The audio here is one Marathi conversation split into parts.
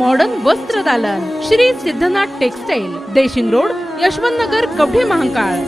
मॉडर्न वस्त्र दालन. Shri Siddhanath textile Deshing road Yashwant Nagar Kavathe Mahakal.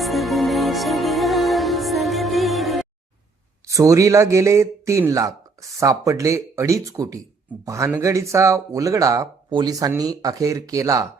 चोरीला गेले तीन लाख सापडले अडीच कोटी. भानगडीचा उलगडा पोलिसांनी अखेर केला.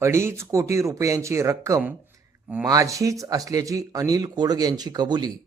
अडीच कोटी रुपयांची रक्कम माझीच असल्याची अनिल कोडग यांची कबुली.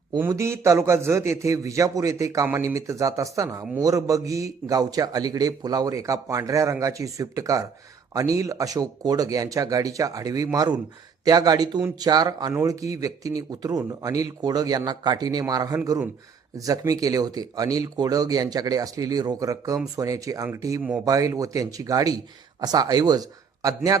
उमदी तालुका जत येथे विजापूर येथे कामानिमित्त जात असताना मोरबगी गावच्या अलीकडे पुलावर एका पांढऱ्या रंगाची स्विफ्ट कार अनिल अशोक कोडग यांच्या गाडीच्या आडवी मारून त्या गाडीतून चार अनोळखी व्यक्तींनी उतरून अनिल कोडग यांना काठीने मारहाण करून जखमी केले होते. अनिल कोडग यांच्याकडे असलेली रोख रक्कम सोन्याची अंगठी मोबाईल व त्यांची गाडी असा ऐवज अज्ञात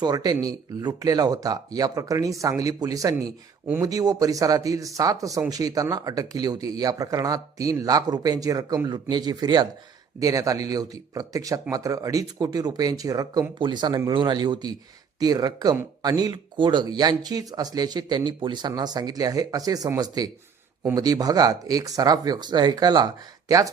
चोरट्यांनी लुटलेला होता. या प्रकरणी सांगली पोलिसांनी उमदी व परिसरातील सात संशयितांना अटक केली होती. या प्रकरणात तीन लाख रुपयांची रक्कम लुटण्याची फिर्याद देण्यात आलेली होती. प्रत्यक्षात मात्र अडीच कोटी रुपयांची रक्कम पोलिसांना मिळून आली होती. ती रक्कम अनिल कोडग यांचीच असल्याचे त्यांनी पोलिसांना सांगितले आहे असे समजते. उमदी भागात एक सराफ व्यावसायिकाला त्याच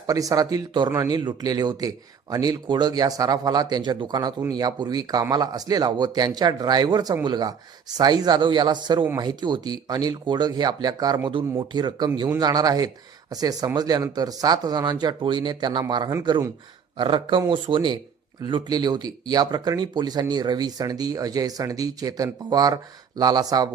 परिसरातील तरुणांनी लुटलेले होते. अनिल कोडग या सराफाला त्यांच्या दुकानातून यापूर्वी कामाला असलेला व त्यांच्या ड्रायव्हरचा मुलगा साई जाधव याला सर्व माहिती होती. अनिल कोडग हे आपल्या कारमधून मोठी रक्कम घेऊन जाणार आहेत असे समजल्यानंतर सात जणांच्या टोळीने त्यांना मारहाण करून रक्कम व सोने लुटलेली होती. या प्रकरणी पोलिसांनी रवी सणदी अजय सणदी चेतन पवार लालासाहेब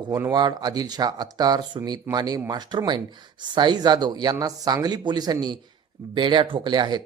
होनवाड आदिलशाह अत्तार सुमित माने मास्टरमाइंड साई जाधव यांना सांगली पोलिसांनी बेड्या ठोकल्या आहेत.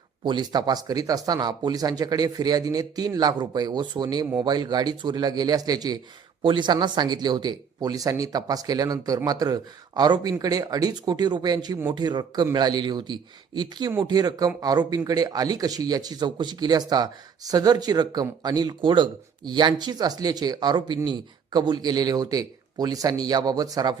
पोलीस तपास करीत असताना पोलिसांच्याकडे फिर्यादीने तीन लाख रुपये व सोने मोबाईल गाडी चोरीला गेले असल्याचे पोलिसांना सांगितले होते. पोलिसांनी तपास केल्यानंतर मात्र आरोपींकडे अडीच कोटी रुपयांची मोठी रक्कम मिळालेली होती. इतकी मोठी रक्कम आरोपींकडे आली कशी याची चौकशी केली असता सदरची रक्कम अनिल कोडग यांचीच असल्याचे आरोपींनी कबूल केलेले होते. पोलिसांनी याबाबत सराफ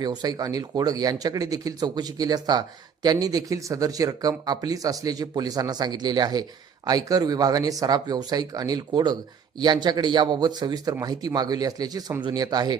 व्यावसायिक अनिल कोडग यांच्याकडे देखील चौकशी केली असता त्यांनी देखील सदरची रक्कम आपलीच असल्याचे पोलिसांना सांगितलेले आहे. आयकर विभागाने सराफ व्यावसायिक अनिल कोडग यांच्याकडे याबाबत सविस्तर माहिती मागवली असल्याचे समजून येत आहे.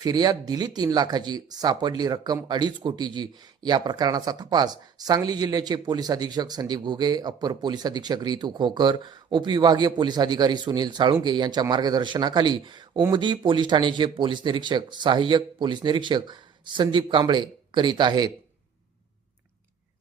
फिर्याद दिली तीन लाखाची सापडली रक्कम अडीच कोटीची. या प्रकरणाचा तपास सांगली जिल्ह्याचे पोलीस अधीक्षक संदीप घुगे अप्पर पोलीस अधीक्षक रितू खोकर उपविभागीय पोलीस अधिकारी सुनील साळुंके यांच्या मार्गदर्शनाखाली उमदी पोलीस ठाण्याचे पोलीस निरीक्षक सहाय्यक पोलीस निरीक्षक संदीप कांबळे करीत आहेत.